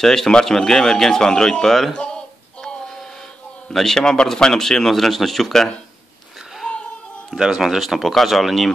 Cześć, to Marcin Medgamer, Games.android.pl Na dzisiaj mam bardzo fajną, przyjemną zręcznościówkę. Zaraz Wam zresztą pokażę, ale nim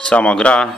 sama gra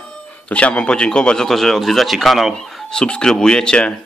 to chciałem Wam podziękować za to, że odwiedzacie kanał, subskrybujecie.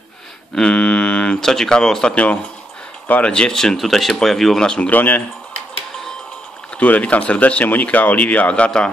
Mm, Co ciekawe, ostatnio parę dziewczyn tutaj się pojawiło w naszym gronie które witam serdecznie, Monika, Oliwia, Agata.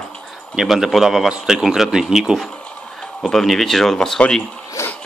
Nie będę podawał Was tutaj konkretnych ników bo pewnie wiecie, że od Was chodzi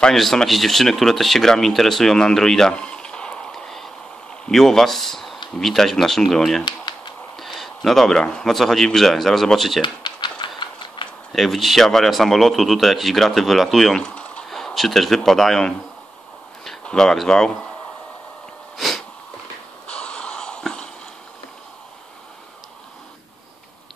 Fajnie, że są jakieś dziewczyny, które też się grami interesują na Androida. Miło Was witać w naszym gronie. No dobra, o co chodzi w grze? Zaraz zobaczycie. Jak widzicie awaria samolotu, tutaj jakieś graty wylatują, czy też wypadają. Zwał jak zwał.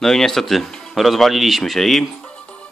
No i niestety rozwaliliśmy się i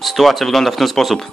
sytuacja wygląda w ten sposób.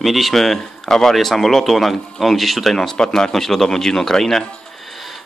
Mieliśmy awarię samolotu, ona, on gdzieś tutaj nam spadł na jakąś lodową, dziwną krainę.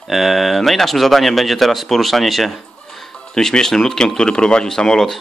E, no i naszym zadaniem będzie teraz poruszanie się tym śmiesznym ludkiem, który prowadził samolot.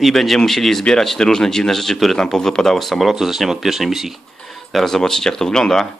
I będziemy musieli zbierać te różne dziwne rzeczy, które tam wypadało z samolotu. Zaczniemy od pierwszej misji. Zaraz zobaczycie jak to wygląda.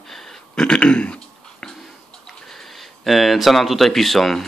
E, co nam tutaj piszą?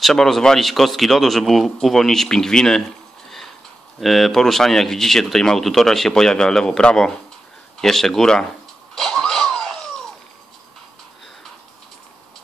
Trzeba rozwalić kostki lodu, żeby uwolnić pingwiny. E, poruszanie, jak widzicie, tutaj mały tutorial się pojawia lewo, prawo, jeszcze góra.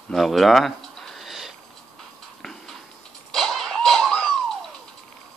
Dobra.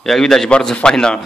Jak widać, bardzo fajna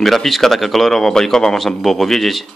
graficzka, taka kolorowa, bajkowa, można by było powiedzieć.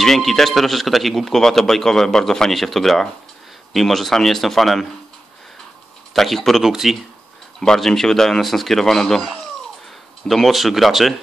Dźwięki też troszeczkę takie głupkowate, bajkowe, bardzo fajnie się w to gra. Mimo, że sam nie jestem fanem takich produkcji. Bardziej mi się wydają, one są skierowane do, do młodszych graczy.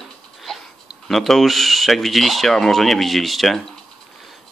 No to już jak widzieliście, a może nie widzieliście,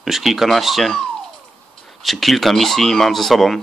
już kilkanaście czy kilka misji mam ze sobą.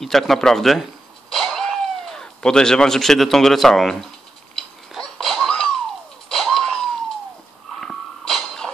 I tak naprawdę podejrzewam, że przejdę tą grę całą.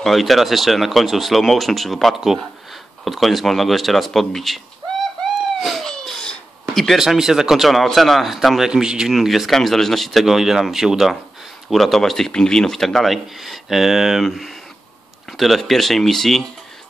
O i teraz jeszcze na końcu slow motion przy wypadku. Pod koniec można go jeszcze raz podbić. I pierwsza misja zakończona. Ocena tam jakimiś dziwnymi gwiazdkami, w zależności od tego, ile nam się uda uratować tych pingwinów i tak dalej. Tyle w pierwszej misji.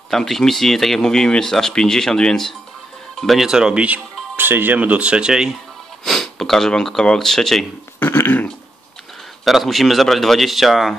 Tam tych misji, tak jak mówiłem, jest aż 50, więc będzie co robić. Przejdziemy do trzeciej. Pokażę Wam kawałek trzeciej. Teraz musimy zebrać 20,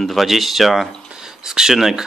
20 skrzynek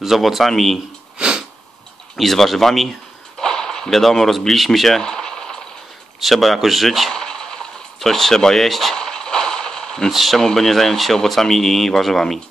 z owocami i z warzywami. Wiadomo, rozbiliśmy się trzeba jakoś żyć, coś trzeba jeść, więc czemu by nie zająć się owocami i warzywami.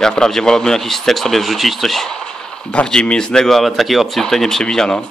Ja wprawdzie wolałbym jakiś stek sobie wrzucić, coś bardziej mięsnego, ale takiej opcji tutaj nie przewidziano.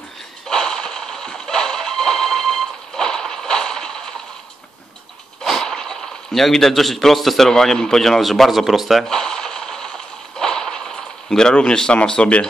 Jak widać dosyć proste sterowanie, bym powiedział nawet, że bardzo proste. Gra również sama w sobie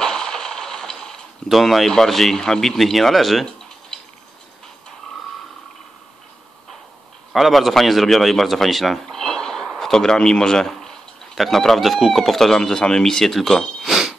do najbardziej ambitnych nie należy. Ale bardzo fajnie zrobiona i bardzo fajnie się na, w to gra, mimo że tak naprawdę w kółko powtarzamy te same misje, tylko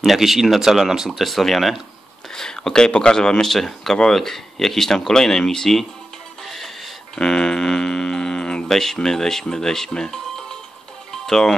jakieś inne cele nam są też stawiane. Ok, pokażę Wam jeszcze kawałek jakiejś tam kolejnej misji. Hmm, weźmy, weźmy, weźmy. To...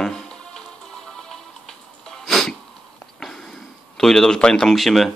Tu ile dobrze pamiętam musimy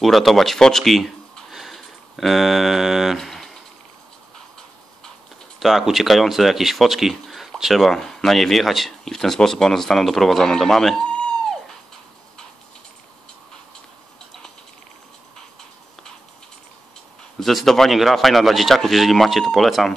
uratować foczki. Eee, tak, uciekające jakieś foczki. Trzeba na nie wjechać i w ten sposób one zostaną doprowadzone do mamy. Zdecydowanie gra fajna dla dzieciaków. Jeżeli macie, to polecam.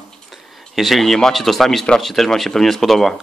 Jeżeli nie macie, to sami sprawdźcie, też Wam się pewnie spodoba.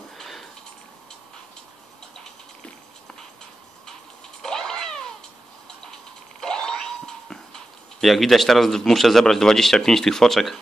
Jak widać teraz muszę zebrać 25 tych foczek.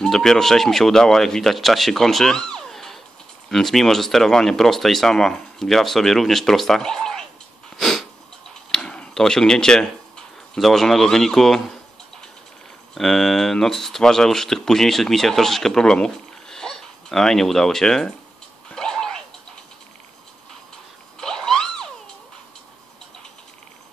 Dopiero 6 mi się udało, jak widać czas się kończy. Więc mimo, że sterowanie proste i sama gra w sobie również prosta, to osiągnięcie założonego wyniku yy, no, stwarza już w tych późniejszych misjach troszeczkę problemów. A nie udało się.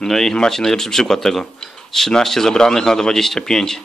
No i macie najlepszy przykład tego. 13 zebranych na 25.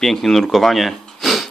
Pięknie nurkowanie.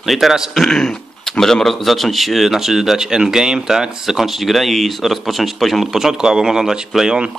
No i teraz możemy zacząć, y, znaczy dać endgame, tak? Zakończyć grę i rozpocząć poziom od początku, albo można dać play on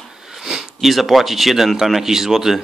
i zapłacić jeden tam jakiś złoty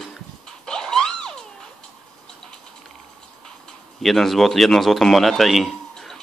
jeden złoty, jedną złotą monetę i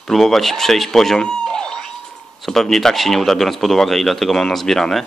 próbować przejść poziom. Co pewnie i tak się nie uda, biorąc pod uwagę ile tego mam nazbierane.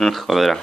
Ach, cholera.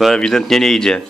No ewidentnie nie idzie.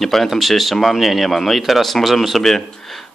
Nie pamiętam czy jeszcze mam, nie, nie ma. No i teraz możemy sobie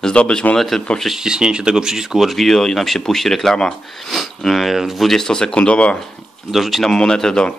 zdobyć monety poprzez wciśnięcie tego przycisku Watch Video i nam się puści reklama yy, 20 sekundowa. Dorzuci nam monetę do,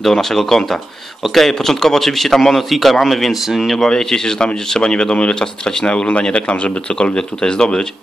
do naszego konta. Ok, początkowo oczywiście tam monetika mamy, więc nie obawiajcie się, że tam będzie trzeba nie wiadomo ile czasu tracić na oglądanie reklam, żeby cokolwiek tutaj zdobyć.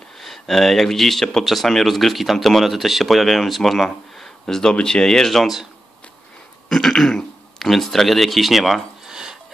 E, Jak widzieliście podczas samej rozgrywki tam te monety też się pojawiają, więc można zdobyć je jeżdżąc. więc tragedii jakiejś nie ma.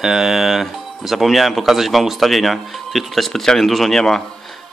Eee, zapomniałem pokazać Wam ustawienia. Tych tutaj specjalnie dużo nie ma.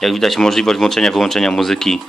Jak widać możliwość włączenia, wyłączenia muzyki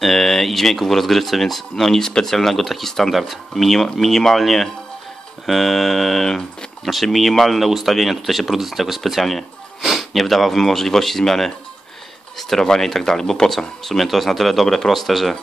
eee, i dźwięków w rozgrywce, więc no nic specjalnego, taki standard. Minim, minimalnie eee, znaczy minimalne ustawienia. Tutaj się producent jakoś specjalnie nie wydawał możliwości zmiany sterowania i tak dalej, bo po co? W sumie to jest na tyle dobre, proste, że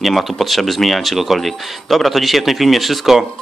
nie ma tu potrzeby zmieniania czegokolwiek. Dobra, to dzisiaj w tym filmie wszystko.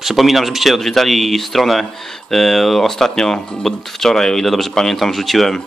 Przypominam, żebyście odwiedzali stronę e, ostatnio, bo wczoraj, o ile dobrze pamiętam, wrzuciłem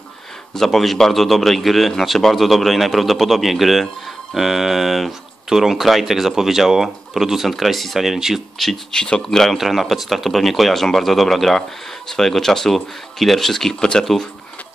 zapowiedź bardzo dobrej gry, znaczy bardzo dobrej najprawdopodobniej gry, e, którą Crytek zapowiedziało, producent Crysisa, nie wiem, ci, ci, ci co grają trochę na PC-tach to pewnie kojarzą, bardzo dobra gra swojego czasu, killer wszystkich PC-ów.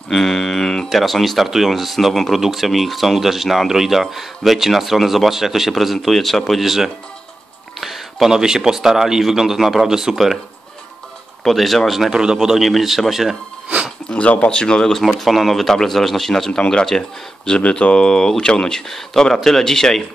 Mm, Teraz oni startują z nową produkcją i chcą uderzyć na Androida. Wejdźcie na stronę, zobaczcie jak to się prezentuje. Trzeba powiedzieć, że panowie się postarali i wygląda to naprawdę super. Podejrzewam, że najprawdopodobniej będzie trzeba się zaopatrzyć w nowego smartfona, nowy tablet, w zależności na czym tam gracie, żeby to uciągnąć. Dobra, tyle dzisiaj.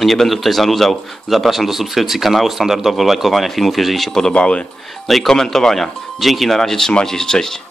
Nie będę tutaj zanudzał. Zapraszam do subskrypcji kanału, standardowo lajkowania filmów, jeżeli się podobały. No i komentowania. Dzięki, na razie, trzymajcie się, cześć.